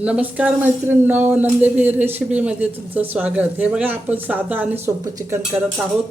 नमस्कार मैत्रिणींनो नंदेबी रेसिपीमध्ये तुमचं स्वागत. हे बघा आपण साधं आणि सोपं चिकन करत आहोत.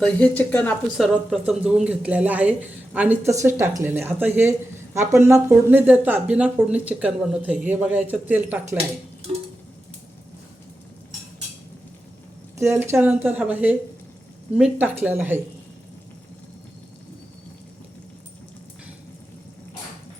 तर हे चिकन आपण सर्वात प्रथम धुवून घेतलेलं आहे आणि तसंच टाकलेलं आहे. आता हे आपण ना फोडणी देता बिना फोडणी चिकन बनवत आहे. हे बघा याच्यात तेल टाकलं आहे. तेलच्या नंतर हवं हे मीठ टाकलेलं आहे.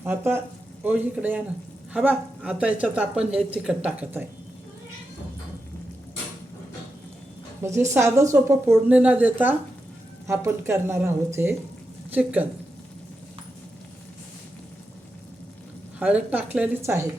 आता ओ इकडे या ना. हा बा आता याच्यात आपण हे चिकन टाकत आहे. म्हणजे साधं सोपं फोडणी न देता आपण करणार आहोत हे चिकन. हळद टाकलेलीच आहे.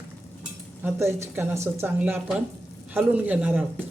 आता हे चिकन असं चांगलं आपण हलवून घेणार आहोत.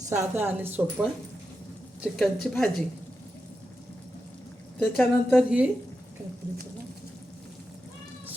साधं आणि सोपं चिकनची भाजी. त्याच्यानंतर ही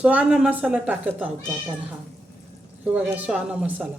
काय मसाला टाकत आहोत आपण हा. हे बघा स्वान मसाला.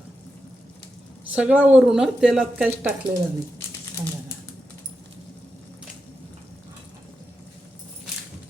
सगळा वरून तेलात काहीच टाकलेलं नाही.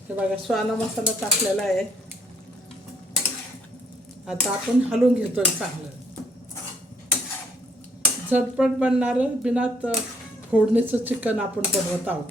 हे बघा सुहाना मसाला टाकलेला आहे. आता आपण हलवून घेतोय चांगलं. झटपट बनणारं बिना फोडणीचं चिकन आपण बनवत आहोत.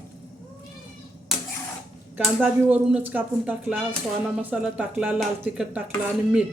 कांदा बी वरूनच कापून टाकला सोना मसाला टाकला लाल तिखट टाकला आणि मीठ.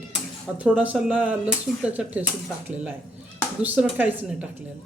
थोडासा ल लसूण त्याच्यात ठेसून टाकलेला आहे. दुसरं काहीच नाही टाकलेलं.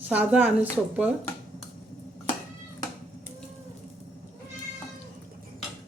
साधा आणि सोपं.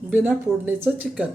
बिना फोडणीचं चिकन.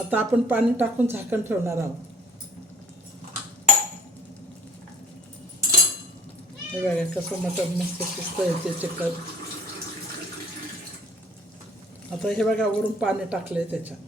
आता आपण पाणी टाकून झाकण ठेवणार आहोत. बघा कसं मटण मस्त शिस्त येते चिकन. आता हे बघा वरून पाणी टाकलंय त्याच्यात.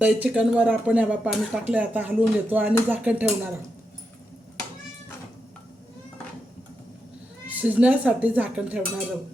दही चिकनवर आपण हे पाणी टाकलंय आता हलवून घेतो आणि झाकण ठेवणार आहोत. शिजण्यासाठी झाकण ठेवणार आहोत.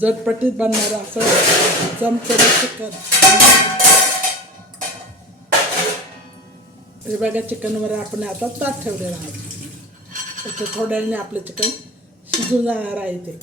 झटपटीत बनणारं असं चमचमीत चिकन. म्हणजे हे बघा चिकनवर आपण आता ताट ठेवलेलं आहे. तर थोड्या आपलं चिकन शिजून जाणार आहे ते.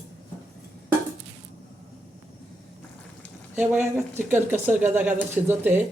हे बघा का चिकन कसं गदा गदा शिजत आहे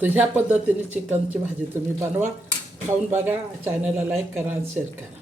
तर ह्या पद्धतीने चिकनची भाजी तुम्ही बनवा. खाऊन बघा चॅनलला लाईक करा आणि शेअर करा.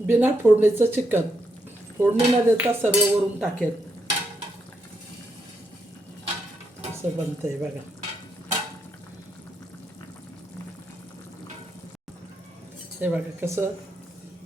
बिना फोडणीचं चिकन. फोडणी न देता सर्व वरून टाकेल. असं बनतंय बघा. हे बघा कसं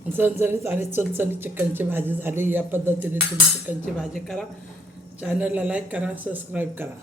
झणझणीत आणि चणचणी चिकनची भाजी झाली. या पद्धतीने तुम्ही चिकनची भाजी करा. चॅनलला लाईक करा सबस्क्राईब करा.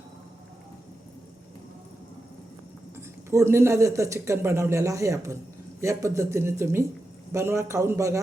फोडणी न देता चिकन बनवलेलं आहे आपण. या पद्धतीने तुम्ही बनवा खाऊन बघा.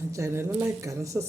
आणि चॅनलला लाईक करा सबस्क्राईब